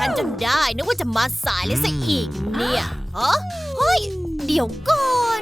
ทันจนได้ นึกว่าจะมาสายเลยซะอีกเนี่ยฮะเฮ้ย เดี๋ยวก่อน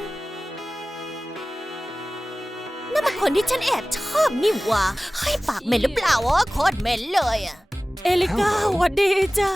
นั่นมันคนที่ฉันแอบชอบนี่หว่าเฮ้ยปากเหม็นหรือเปล่าวะโคตรเหม็นเลยอะเอลิก้าหวัดดีจ้ะ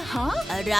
อะไร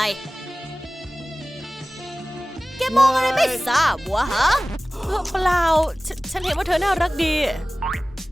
แกมองอะไรไม่ทราบวะฮะเอ่อเปล่าฉนฉันเห็นว่าเธอน่ารักดี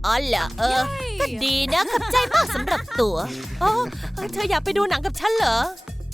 อ๋อเหรอเออ ก็ดีนะ ขอบใจมากสำหรับตัวอ๋อเอ่อเธออยากไปดูหนังกับฉันเหรอ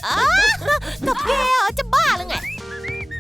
อ้ากับแกเหรอจะบ้าหรือไง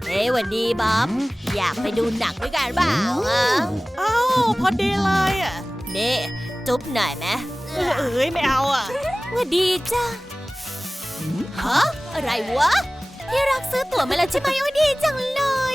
เฮ้ยหวันดีบ๊อบ อยากไปดูหนังด้วยกันเปล่าอะอ้าวพอดีเลยอะนี่จุ๊บหน่อยไหมเออเอ้ยไม่เอาอะหวันดีจ้าฮะอะไรวะที่รักซื้อตั๋วมาแล้วใช่ไหมโอ้ยดีจังเลยอะ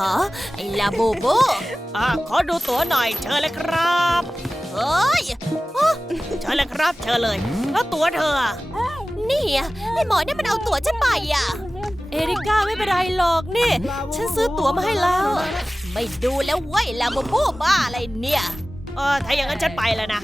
ฮะไอ้ลาโบโบอะขอดูตั๋วหน่อยเชิญเลยครับเฮ้ยเชิญเลยครับเชิญเลย แล้วตั๋วเธออะนี่อะไอ้หมอเนี่ยมันเอาตั๋วฉันไปอะ เอริก้าไม่เป็นไรหรอกนี่ ฉันซื้อตั๋วมาให้แล้ว ไม่ดูแล้วเว้ยลาโบโบบ้าอะไรเนี่ยเออถ้าอย่างนั้นฉันไปแล้วนะ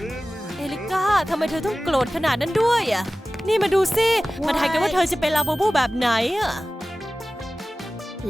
เอลิก้าทำไมเธอต้องโกรธขนาดนั้นด้วยอะนี่มาดูสิมาถ่ายกันว่าเธอจะเป็นลาบูบูแบบไหนอะ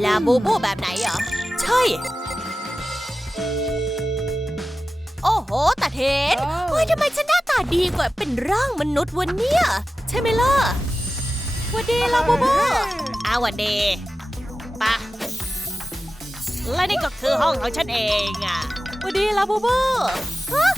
ลาโบโบแบบไหนเหรอ ใช่ โอ้โหตาเทนเฮ้ยทำไมฉันหน้าตาดีกว่าเป็นร่างมนุษย์วันเนี่ยใช่ไหมล่ะหวัสดีลาบูบูอาวันเดย์ปะและนี่ก็คือห้องของฉันเองอะหวัสดีลาบูบูฮะ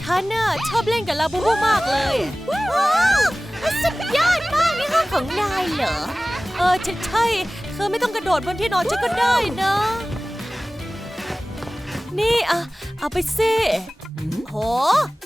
ฉันน่ะชอบเล่นกับลาบูบูมากเลยว้าวสุดยอดมากนี่ห้องของนายเหรอ เออใช่ใช่เธอไม่ต้องกระโดดบนที่นอนฉันก็ได้นะ นี่อะเอาไปซิโห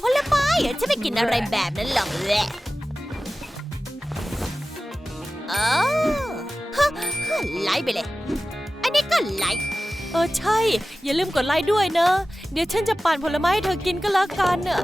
ผลไม้เหรอฉันไม่กินอะไรแบบนั้นหรอกแหละเออฮะฮะไลค์ไปเลย อันนี้ก็ไลค์เออใช่ อย่าลืมกดไลค์ด้วยนะ เดี๋ยวฉันจะปั่นผลไม้ให้เธอกินก็แล้วกันน่ะ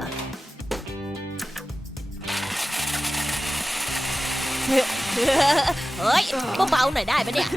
เฮ้ยเบาๆหน่อยได้ปะเนี่ย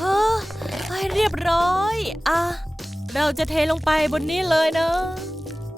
เออให้เรียบร้อย อะ เราจะเทลงไปบนนี้เลยนะ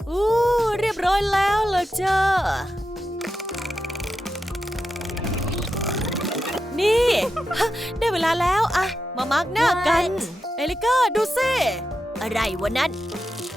อู้เรียบร้อยแล้วเลยจ้านี่ฮะได้เวลาแล้วอะมามาร์กหน้ากันเอลิก้าดูสิอะไรวะนั่น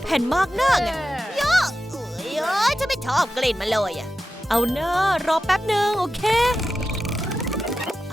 แผ่นมาร์กหน้าไงเยอะเอ้ยเอ้ยฉันไม่ชอบกลิ่นมันเลยอะเอาหน้ารอแป๊บหนึ่งโอเค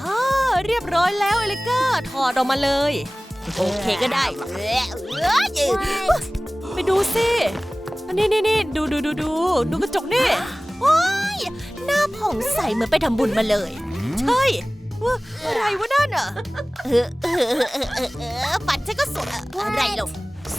อาเรียบร้อยแล้วเอลิก้าถอดออกมาเลย โอเคก็ได้เอ้ยเอ้ยไปดูสิอันนี้นี่นี่ดูดูดูดูดูกระจกนี่โอ้ยหน้าผ่องใสเหมือนไปทำบุญมาเลย ใช่ว่าอะไรวะนั่นอะเออเออเออเออเออปันฉันก็สวยอะไรหรอก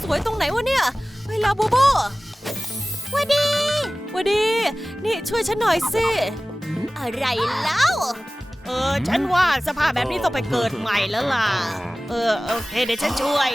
สวยตรงไหนวะเนี่ยเวลาโบโบว่าดีวัดี นี่ช่วยฉันหน่อยสิ อะไรแล้ว เออ ฉันว่าสภาพแบบนี้ต้องไปเกิดใหม่แล้วล่ะ เออ โอเค เดี๋ยวฉันช่วย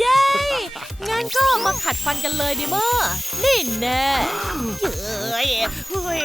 เย้งั้นก็มาขัดฟันกันเลยดีมั้ยนี่แน่เฮ้ยเฮ้ย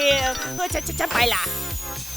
เฮ้ยฉันฉันฉันไปละ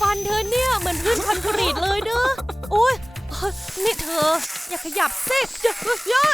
ฟันเธอเนี่ยเหมือนพื้นคอนกรีตเลยเนอะโอ้ยเฮ้ยนี่เธอ อย่าขยับสิอย่าอย่า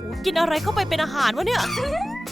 โอ้กินอะไรเข้าไปเป็นอาหารวะเนี่ย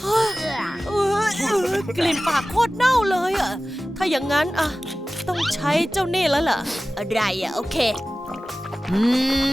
เฮ้ยเอยเอยกลิ่นปากโคตรเน่าเลยอะ ถ้าอย่างนั้นอะ ต้องใช้เจ้านี่แล้วล่ะ อะไรอะ โอเค อื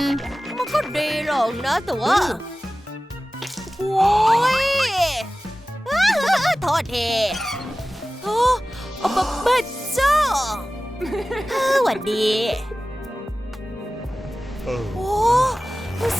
ม มันก็ดีหรอกนะแต่ว่าโอ้ยเอ้อโทษทีโอ้เอาปะเบ็ดเจ้าเออหวัดดี โอ้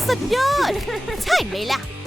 สุดยอด ใช่ไหมล่ะเออ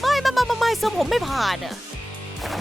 ไม่ไม่ไม่ไม่ไม่สมผมไม่ผ่านอะ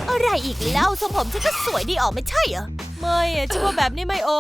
อะไรอีกแล้วทรงผมฉันก็สวยดีออกไม่ใช่เหรอไม่อะฉันว่าแบบนี้ไม่โอ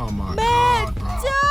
Oh my แม่ God, bro. เจ้า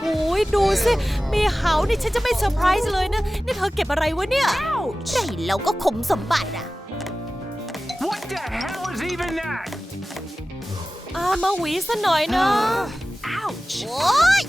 โอ้ยดูสิ มีเหานี่ฉันจะไม่เซอร์ไพรส์เลยนะ นี่เธอเก็บอะไรวะเนี่ยใช่เราก็ขมสมบัติอะ What the hell is even that? อ่ามาหวีซะหน่อยนะโอ้ย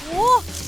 โอ้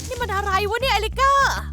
นี่มันอะไรวะเนี่ยอลิก้าเ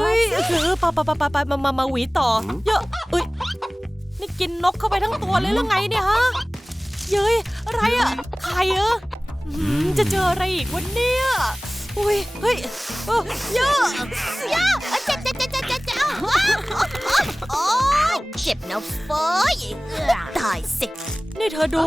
อ้ยคือปปปปปมามามาหวีต่อ เยอะเอ้ยนี่กินนกเข้าไปทั้งตัวเลยหรือไงเนี่ยฮะ เย้ยอะไรอะใครเออจะเจออะไรอีกวะเนี่ยอุ้ยเฮ้ยเยออเยอะเจ็บเจ็บเจ็บเจ็บเจ็บเจ็บอ้โอ้ยเจ็บนะเฟยตายสินี่เธอดู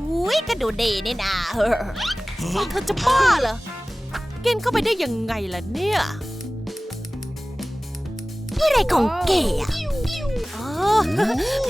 อุ้ยก็ดูดีนี่นาเธอจะบ้าเหรอกินเข้าไปได้ยังไงล่ะเนี่ย นี่อะไรของเก๋อะอ๋อ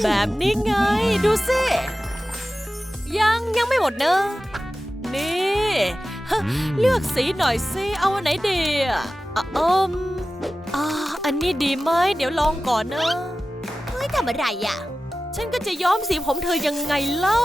แบบนี้ไง ดูสิ ยังยังไม่หมดเนอะนี่ฮะเลือกสีหน่อยสิ เอาอันไหนดีอะอะเอิมอ่าอันนี้ดีไหมเดี๋ยวลองก่อนนะเฮ้ยทำอะไรอะ ฉันก็จะย้อมสีผมเธอยังไงเล่า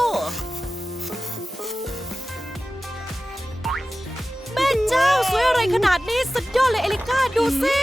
แม่เจ้าสวยอะไรขนาดนี้สุดยอดเลยเอลิก้าดูสิ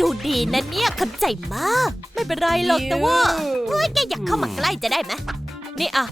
ดูดีนะเนี่ยเข้าใจมาก ไม่เป็นไรหรอกแต่ว่าเฮ้ยแกอยากเข้ามาใกล้จะได้ไหมนี่อะ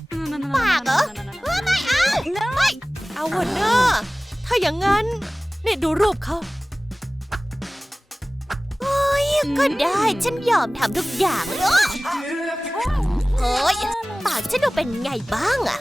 ปากเหรอเออไม่เอาเอาหัวหน้าถ้าอย่างนั้นนี่ดูรูปเขาก็ได้ฉันยอมทำทุกอย่างเลยเฮ้ยปากฉันดูเป็นไงบ้างอะ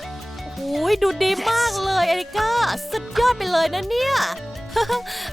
โอ้ยดูดีมากเลยเอริก้าสุดยอดไปเลยนะเนี่ย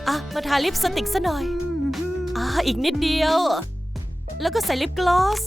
อะ มาทาลิปสติกซะหน่อย อะอีกนิดเดียว แล้วก็ใส่ลิปกลอส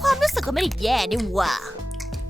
ความรู้สึกก็ไม่ได้แย่นี่หว่า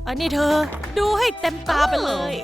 อันนี้เธอ ดูให้เต็มตาไปเลย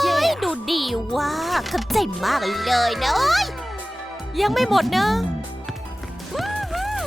เฮ้ยดูดีว่าเข้าใจมากเลยนะเอ้ยยังไม่หมดนะ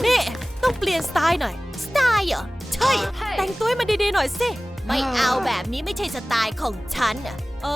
นี่ ต้องเปลี่ยนสไตล์หน่อย สไตล์เหรอ ใช่ แต่งตัวให้มันดีๆหน่อยสิ ไม่เอาแบบนี้ไม่ใช่สไตล์ของฉันอะเอ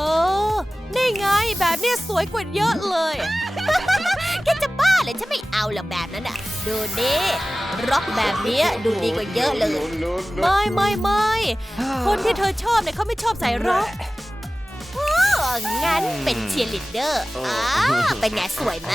อนี่ไงแบบเนี้ยสวยกว่าเยอะเลยแกจะบ้าเลยฉันไม่เอาหรอกแบบนั้นอะ ดูดิร็อกแบบเนี้ยดูดีกว่าเยอะเลย ไม่ไม่ไม่คนที่เธอชอบเนี่ยเขาไม่ชอบใส่ร็อกเอองั้นเป็นเชียร์ลีดเดอร์อ่าเป็นไงสวยไหม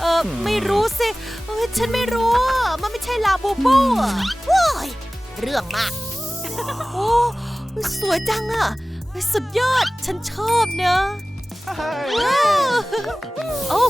เออไม่รู้สิเอ้ยฉันไม่รู้อะมันไม่ใช่ลาบูบูอะโว้ยเรื่องมาก โอ้สวยจังอะสุดยอด ฉันชอบเนอะว้าวโอ้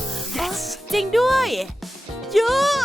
จริงด้วยเยอะ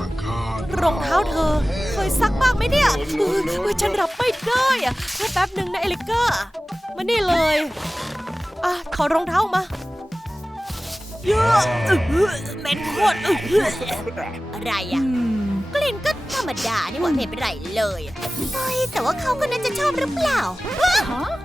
My God. รองเท้าเธอ เคยซักบ้างไหมเนี่ยเออเออฉันรับไม่ได้อะแค่แป๊บหนึ่งนะเอลิก้ามานี่เลยอะถอดรองเท้ามาเยอะอื้อหือเหม็นโคตรอื้อหืออะไรอะ กลิ่นก็ธรรมดานี่หว่าไม่เป็นไรเลยเฮ้ยแต่ว่าเขาก็น่าจะชอบหรือเปล่า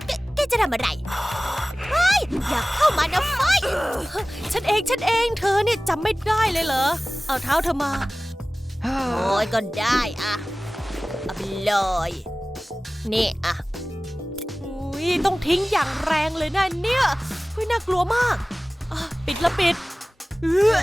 แกแกจะทำอะไรเฮ้ยอยากเข้ามานะไฟฉันเองฉันเองเธอเนี่ยจำไม่ได้เลยเหรอ เอาเท้าเธอมา โอ้ยก็ได้อะเอาไปเลยนี่อะอุ้ยต้องทิ้งอย่างแรงเลยนะเนี่ยอุ้ยน่ากลัวมากอะปิดละปิดเออ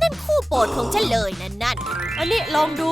นั่นคู่โปรดของฉันเลยนะนั่นอันนี้ลองดู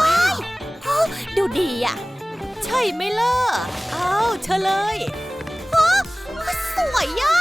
ว้ายโอ้ดูดีอะใช่ไหมล่ะเอาเชิญเลยสวยอะ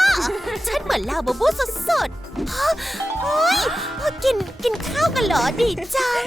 ฉันเหมือนลาบูบูสดๆฮะเฮ้ยกินกินข้าวกันเหรอดีจัง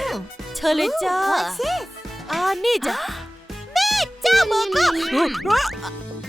เชิญเลยจ้าอ่านี่จ้ะเจ้าเบอร์เกอร์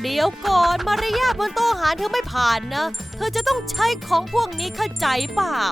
เดี๋ยวก่อนมารยาทบนโต๊ะอาหารเธอไม่ผ่านนะ เธอจะต้องใช้ของพวกนี้เข้าใจเปล่า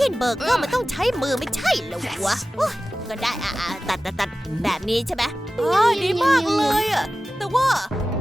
กินเบอร์เกอร์มันต้องใช้มือไม่ใช่เหรอวะโอ๊ยก็ได้อะอะตัดตัดตัดแบบนี้ใช่ไหมอ่าดีมากเลยอะแต่ว่า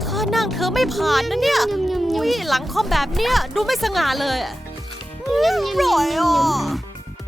ท่านั่งเธอไม่ผ่านนะเนี่ยอุ้ยหลังคอมแบบเนี้ยดูไม่สง่าเลยอะร่อยอะ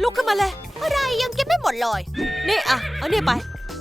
ลุกขึ้นมาเลย อะไรยังกินไม่หมดเลยนี่อะเอานี่ไป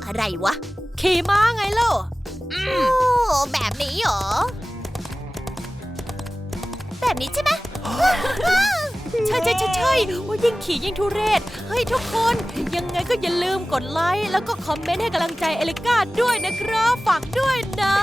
อะไรวะขี่ม้าไงเล่าโอ้แบบนี้เหรอแบบนี้ใช่ไหม ใช่ใช่ใช่ใช่ว่ายิ่งขี่ยิ่งทุเรศ เฮ้ยทุกคน ยังไงก็อย่าลืมกดไลค์ แล้วก็คอมเมนต์ให้กำลังใจเอลิก้าด้วยนะครับ ฝากด้วยนะ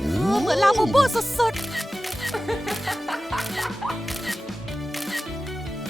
เออเหมือนลาบูบูสุดๆ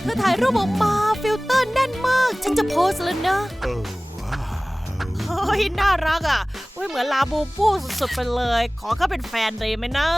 เธอถ่ายรูปออกมาฟิลเตอร์แน่นมาก ฉันจะโพสต์แล้วนะ Oh, wow. เฮ้ย น่ารักอะเฮ้ยเหมือนลาบูบูสุดๆไปเลย ขอเขาเป็นแฟนเลยไหมนะ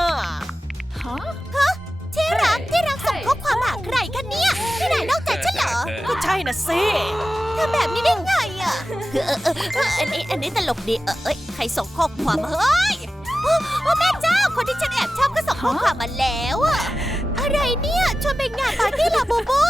ที่รักที่รัก ส่งข้อความหาใครคะเนี่ยที่ไหนนอกจากฉันเหรอ ก็ใช่นะสิทำแบบนี้ได้ไงอะเออเออเออเอออันนี้อันนี้ตลกดีเออเอ้ยใครส่งข้อความมาเฮ้ยโอ้โอ้แม่เจ้าคนที่ฉันแอบชอบก็ส่งข้อความมาแล้วอะอะไรเนี่ยชวนไปงานปาร์ตี้ลาบูบู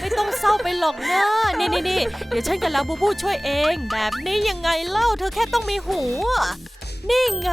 ไม่ต้องเศร้าไปหรอกนะนี่นี่นี่เดี๋ยวฉันกับลาบูบูช่วยเอง แบบนี้ยังไงเล่าเธอแค่ต้องมีหูอะนี่ไง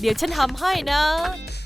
เดี๋ยวฉันทำให้นะ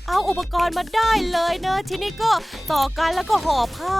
เอาอุปกรณ์มาได้เลยเนอะทีนี้ก็ต่อกันแล้วก็ห่อผ้า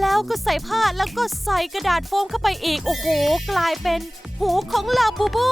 แล้วก็ใส่ผ้าแล้วก็ใส่กระดาษโฟมเข้าไปอีก โอ้โห กลายเป็นหูของลาบูบู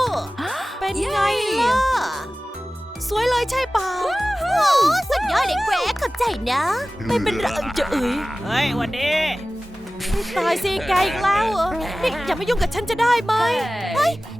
เป็นไงล่ะ สวยเลยใช่เปล่าโอ้สุดยอดเลยแกรกขอบใจนะ ไม่เป็นไรจะเอ๋ยเฮ้ยวันนี้ ตายสิแกอีกแล้วเหรอนี่อย่ามายุ่งกับฉันจะได้ไหม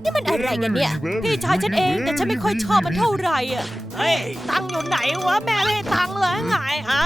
นี่มันอะไรกันเนี่ย พี่ชายฉันเองแต่ฉันไม่ค่อยชอบมันเท่าไหร่อะเฮ้ยตังค์อยู่ไหนวะแม่ไม่ให้ตังค์เลยไงฮะ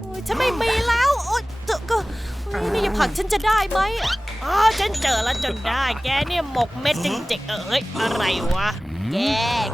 โอ๊ยฉันไม่มีแล้วโอ๊ยเจอก็โอ๊ยนี่อย่าผลักฉันจะได้ไหมอะอ๋อฉันเจอแล้วจนได้ แกเนี่ยหมกเม็ดจริงๆเออเฮ้ยอะไรวะ แก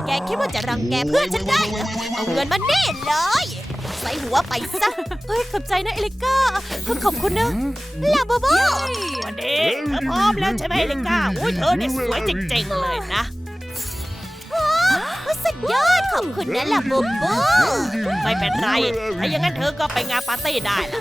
แกคิดว่าจะรังแกเพื่อนฉันได้เหรอเอาเงินมานี่เลย ใส่หัวไปซะ เฮ้ยขอบใจนะเอลิก้าขอบคุณนะลาบูบูวันนี้เธอพร้อมแล้วใช่ไหมลิก้าอุ้ยเธอเนี่ยสวยจริงๆเลยนะสุดยอดขอบคุณนะลาบูบูไม่เป็นไรถ้าอย่างนั้นเธอก็ไปงานปาร์ตี้ได้ละ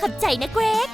ขอบใจนะเกรก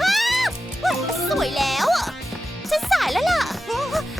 ว้าวว้าวสวยแล้วอะฉันสายแล้วล่ะ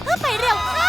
เฮ้ยไปเร็วเข้าอะ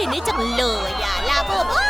งานจังเลยอะลาบูบู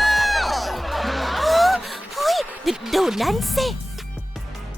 เฮ้ยดูดูนั่นสิ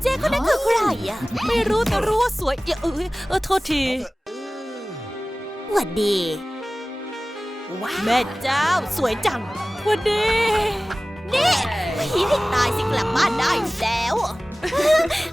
เจ๊คนนั้นคือใครอะไม่รู้แต่รู้ว่าสวยเอ้ยเอ้ยเออโทษทีหวัดดีแม่เจ้าสวยจังหวันดีนี่ผีให้ตายสิกลับบ้านได้แล้ว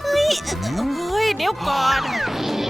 เฮ้ยเดี๋ยวก่อน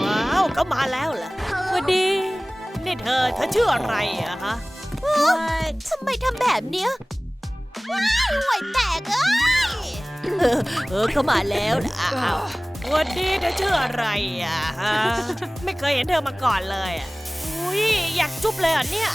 ว้าวก็มาแล้วเหรอหวันดีนี่เธอเธอชื่ออะไรอะฮะ ทำไมทำแบบเนี้ยว้ายห่วยแตกเอ้ย เออเออเขามาแล้วนะอ้าววันนี้เธอชื่ออะไรอะฮะไม่เคยเห็นเธอมาก่อนเลยอะอุ้ยอยากจุ๊บเลยอะเนี่ย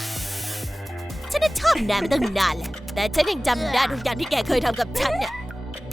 ฉันน่ะชอบนายมาตั้งนานแล้วแต่ฉันยังจำได้ทุกอย่างที่แกเคยทำกับฉันเนี่ย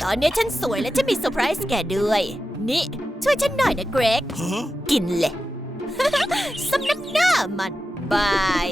ตอนนี้ฉันสวยและฉันมีเซอร์ไพรส์แกด้วย นี่ ช่วยฉันหน่อยนะเกรก กินเลย สำนักหน้ามันบาย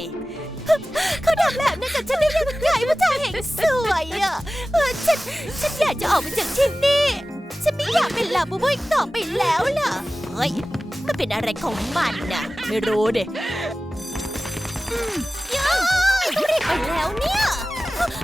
เขาทำแบบนั้นกับฉันได้ยังไงผู้ชายแห่งสวยอะเออฉันฉันอยากจะออกไปจากที่นี่ ฉันไม่อยากเป็นลาบูบูอีกต่อไปแล้วล่ะเฮ้ยมันเป็นอะไรของมันน่ะ ไม่รู้ดิย้อยต้องรีบไปแล้วเนี่ย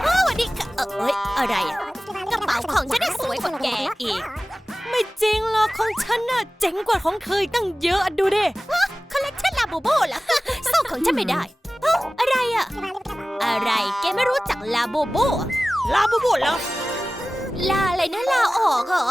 อ้าวสวัสดีค่ะเออเอ้ยอะไรอะกระเป๋าของฉันน่ะสวยกว่าแกอีก ไม่จริงหรอกของฉันน่ะเจ๋งกว่าของเคยตั้งเยอะดูดิคอลเลคชันลาบูบูเหรอสู้ของฉันไม่ได้ อะไร แกไม่รู้จักลาบูบูอะลาบูบูเหรอ ลาอะไรนะลาออกเหรอ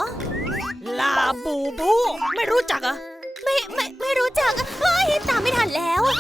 ลาบูบู ไม่รู้จักเหรอะไม่ไม่ไม่รู้จักอะเฮ้ยตามไม่ทันแล้วอะ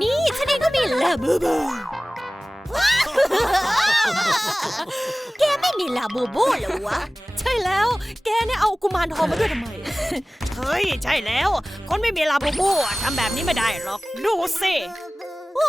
นี่ฉันเองก็มีลาบูบูว้าวแกไม่มีลาบูบูเหรอวะ ใช่แล้ว แกเนี่ยเอากุมารทองมาด้วยทำไม เฮ้ย ใช่แล้ว คนไม่มีลาบูบูอะทำแบบนี้ไม่ได้หรอก ดูสิ โอ้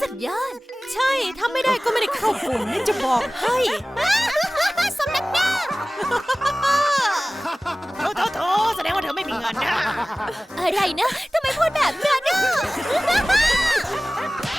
สุดยอด ใช่ถ้าไม่ได้ก็ไม่ได้เข้ากลุ่มนี่จะบอกให้สำนักหน้าโถโถโถแสดงว่าเธอไม่มีเงินนะ อะไรนะทำไมพูดแบบนั้นอะ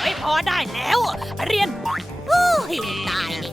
เฮ้ยพอได้แล้วไปเรียนโอ้ยตายดิ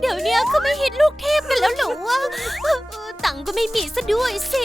เดี๋ยวเนี้ยเขาไม่ฮิตลูกเทพกันแล้วเหรอวะเออเออตังค์ก็ไม่มีซะด้วยสิ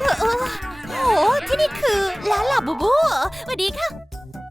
เออเออโอ้โหที่นี่คือร้านลาบูบูเหรอสวัสดีค่ะ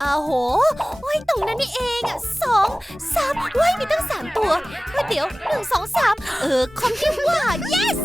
อ้าวโหโอ้ยตรงนั้นนี่เองอะสองสามเว้ยมีตั้งสามตัวเฮ้ยเดี๋ยวหนึ่งสองสามเออคอมที่ว่า yes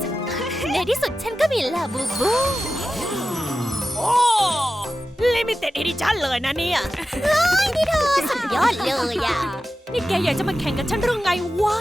ในที่สุดฉันก็มีลาบูบู โอ้ลิมิเต็ดอีดิชั่นเลยนะเนี่ย นี่เธอสุดยอดเลยอะ นี่แกอยากจะมาแข่งกับฉันเรื่องไงวะ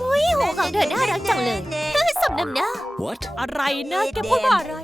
อุ้ยหัวของเธอน่ารักจังเลยเฮ้ยส มน้ำหน้า What? อะไรนะแกพูดว่าอะไร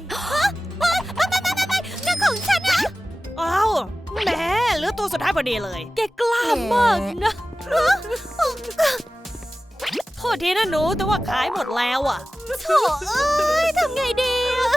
ไม่ไม่ไม่ไม่ไม่เรื่องของฉันอะอ้าวแหมเหลือตัวสุดท้ายพอดีเลย แกกล้ามากนะ โทษทีนะหนูแต่ว่าขายหมดแล้วอะโถเอ้ยทำไงดีอะ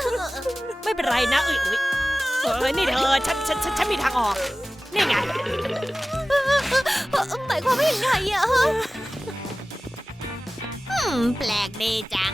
ไม่เป็นไรนะอุ้ยอุ้ยเออนี่เธอฉันฉันฉันฉันมีทางออก นี่ไงเอ่อหมายความว่ายังไงอะฮะอืมแปลกดีจัง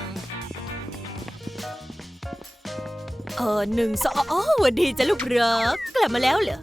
เออหนึ่งสองอ๋อหวันดีจ้ะลูกรักกลับมาแล้วเหรอ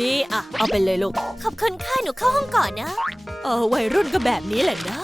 นี่อะ เอาไปเลยลูก ขอบคุณค่ะหนูเข้าห้องก่อนนะ เออวัยรุ่นก็แบบนี้แหละนะ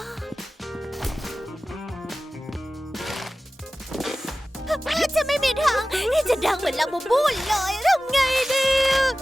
ฉันไม่มีทางจะดังเหมือนลาบูบูเลยทำไงดี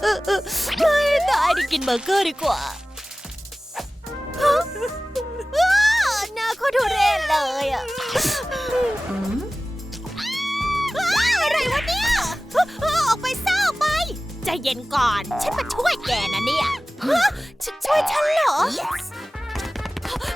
เออเออเฮ้ยตายดิกินเบอร์เกอร์ดีกว่าฮะอ้าหน้าโคตรทุเรศเลยอะ เย็นก่อน ฉันมาช่วยแกนะเนี่ยฮะชช่วยฉันเหรอ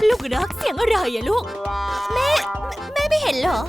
ลูกรักเสียงอะไรอะลูก แม่ แม่ไม่เห็นเหรอ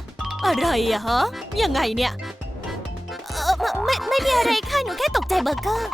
อะไรอะฮะ ยังไงเนี่ย เออไม่ไม่ไม่มีอะไรค่ะ หนูแค่ตกใจเบอร์เกอร์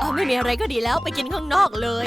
อ๋อไม่มีอะไรก็ดีแล้วไปกินข้างนอกเลย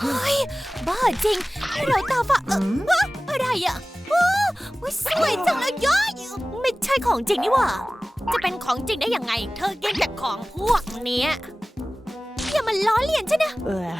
เฮ้ยบ้าจริงให้เราตาฝาเอ่อฮะอะไรอะว้าวอุ๊ยสวยจังเลยย้อยไม่ใช่ของจริงนี่หว่า จะเป็นของจริงได้ยังไง เธอกินแต่ของพวกเนี้ยอย่ามาล้อเลียนฉันนะเออ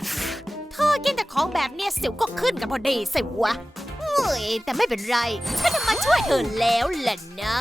เธอกินแต่ของแบบเนี้ยสิวก็ขึ้นกันพอดีสิวะเฮ้ยแต่ไม่เป็นไร ฉันจะมาช่วยเธอแล้วแหละนะ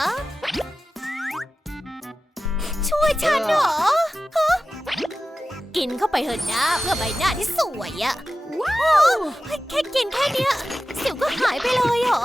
ช่วยฉันเหรอฮะกินเข้าไปเถอะนะเพื่อใบหน้าที่สวยอะว้าวแค่กินแค่เนี้ยสิวก็หายไปเลยเหรอ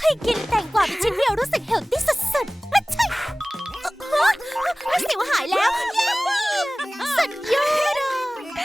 ให้กินแตงกวาเป็นชิ้นเดียวรู้สึกเฮลตี้สุดๆอะใช่เอ่อฮะสิวหายแล้วเย้สุดยอดอะ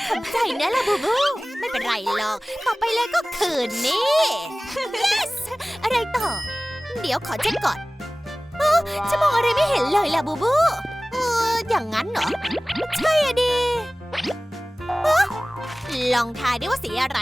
ขอบใจนะล่ะบูบู ไม่เป็นไรหรอก ต่อไปเลยก็คืนนี้ yes อะไรต่อ เดี๋ยวขอเช็คก่อนเออจะมองอะไรไม่เห็นเลยล่ะบูบูเอออย่างนั้นเหรอ ใช่อะดิเอ้อลองทายดิว่าสีอะไร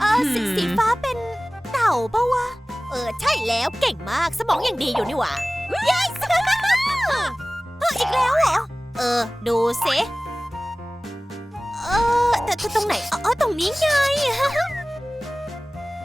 เออสี hmm สีฟ้าเป็นเต่าปะวะ เออ ใช่แล้วเก่งมากสมองอย่างดีอยู่นี่หว่า yes เอออีกแล้วเหรอ เออ ดูสิเออแต่แต่ตรงไหนอ๋อตรงนี้ไง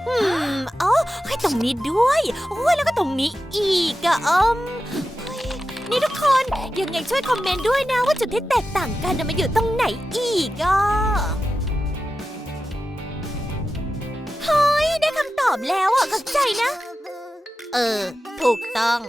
อืมอ๋อให้ตรงนี้ด้วยโอ้ยแล้วก็ตรงนี้อีกอะอืมเฮ้ยนี่ทุกคนยังไงช่วยคอมเมนต์ด้วยนะว่าจุดที่แตกต่างกันน่ะมันอยู่ตรงไหนอีกอะ อบแล้วอะเข้าใจนะ เออ ถูกต้อง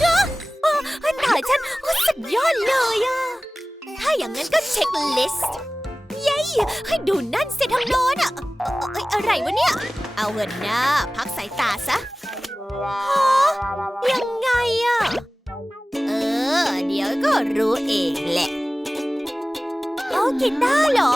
เอ้อเอ้อเฮ้ยตายฉันโอ้ยสุดยอดเลยอะถ้าอย่างนั้นก็เช็คลิสต์ เย้ให้ดูนั่นสิทางโน้นอะเอ้ยอะไรวะเนี่ย เอาเงินหน้า พักสายตาซะฮะยังไงอะเออ เดี๋ยวก็รู้เองแหละโอ้กีตาร์เหรอ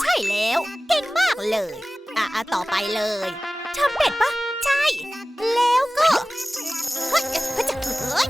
ใช่แล้ว เก่งมากเลย อะอะต่อไปเลยทำเป็ดปะใช่ แล้วก็เฮ้ยเฮ้ยจะเฮ้ย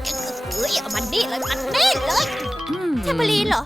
เฮ้ยเอามันนี่เลยมันนี่เลยเทมเบอรีนเหรอ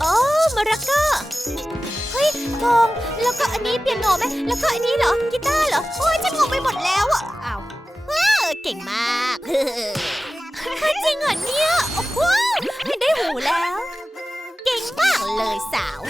โอ้มาราก้าเฮ้ยกลองแล้วก็อันนี้เปียโนไหมแล้วก็อันนี้เหรอกีตาร์เหรอโอ้ยฉันงงไปหมดแล้วอะอ้าวเออเก่งมากจริงเหรอเนี่ยโอ้โหได้หูแล้วเก่งมาก เลยสาว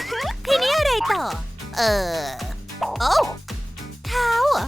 ทีนี้อะไรต่อ เออโอ้เท้าเหรอ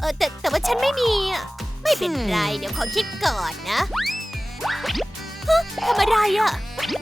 เออแต่แต่ว่าฉันไม่มีอะไม่เป็นไร เดี๋ยวขอคิดก่อนนะฮะทำอะไรอะ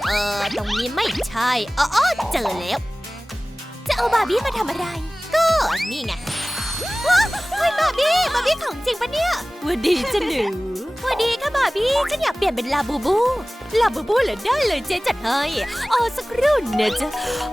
เออตรงนี้ไม่ใช่อ๋อออเจอแล้ว จะเอาบาร์บี้มาทำอะไร ก็นี่ไงว้าวเฮ้ยบาร์บี้บาร์บี้ของจริงปะเนี่ยวันดีจ้ะหนู สวัสดีค่ะบาร์บี้ ฉันอยากเปลี่ยนเป็นลาบูบู ลาบูบูเหรอได้เลยเจ๊จัดให้เออสักครู่นะจ๊ะ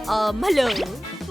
เออมาเลย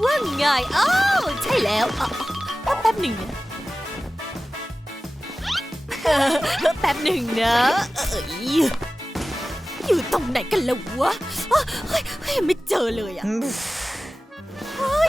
ว่าไงอ้าวใช่แล้วอแป๊บหนึ่งนะเอแป๊บหนึ่งนะเอ้ยอยู่ตรงไหนกันล่ะวะเฮ้ยไม่เจอเลยอะ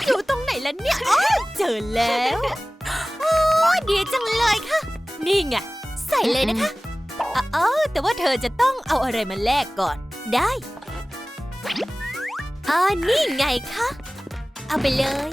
อยู่ตรงไหนแล้วเนี่ยเจอแล้ว โอ้ดีจังเลยค่ะ นี่ไง ใส่เลยนะคะ อ๋ออ๋อแต่ว่าเธอจะต้องเอาอะไรมาแลกก่อน ได้อ่านี่ไงคะ เอาไปเลย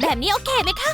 แบบนี้โอเคไหมคะ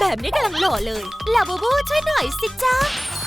แบบนี้กำลังหล่อเลยลาบูบูช่วยหน่อยสิจ้า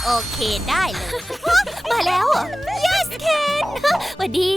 โอเคได้เลยฮะมาแล้วเหรอ yes Ken สวัสดี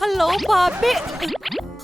ฮัลโหลบาร์บี้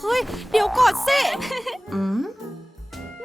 เฮ้ย เดี๋ยวก่อนสิ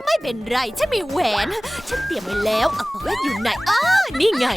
ไม่เป็นไร ฉันมีแหวน ฉันเตรียมไว้แล้วเอาเฮ้ยอยู่ไหนอ้านี่ไง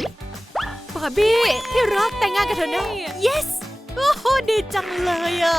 บาร์บี้ ที่รักแต่งงานกันเถอะนะ yes โอ้โหดีจังเลยอะ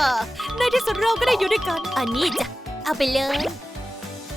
ในที่สุดเราก็ได้อยู่ด้วยกัน อันนี้จ้ะ เอาไปเลย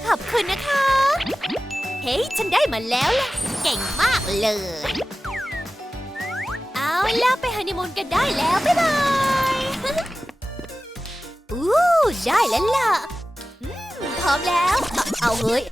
ขอบคุณนะคะ เฮ้ย ฉันได้มาแล้วล่ะ เก่งมากเลย เอาล่ะไปฮันนีมูนกันได้แล้ว บ๊ายบาย อู้ได้แล้วล่ะอืมพร้อมแล้ว เอาเฮ้ย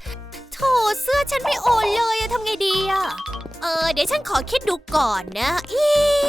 โถเสื้อฉันไม่โอนเลยอะทำไงดีอะ เออเดี๋ยวฉันขอคิดดูก่อนนะ อี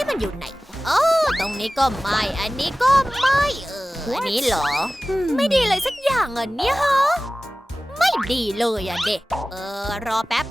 มันอยู่ไหนเออตรงนี้ก็ไม่ อันนี้ก็ไม่ เออ อันนี้เหรอ ไม่ดีเลยสักอย่างอะเนี่ยฮะ ไม่ดีเลยอะเด็กเออ รอแป๊บ